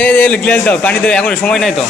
এই গ্লাস দাও পানি দেবে এখন সময় নাই তো।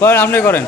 করেন আপনি করেন।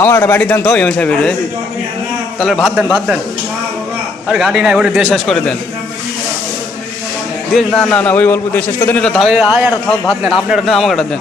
আমার একটা বাড়ি দেন তো, ইমাম সাহেবের রে। তাহলে ভাত দেন ভাত দেন আর গাড়ি নাই, ওটা দিয়ে শেষ করে দেন দিয়ে না না না, ওই অল্প দিয়ে শেষ করে দেন, এটা তাহলে আয়, একটা থাও ভাত দেন আপনি একটা দেন, আমাকে একটা দেন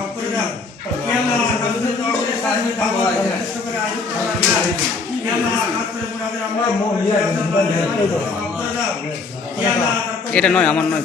এটা নয়, আমার নয়।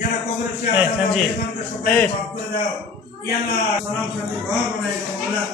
যারা কবর শান্তি ঘর বানাই দাও আল্লাহ।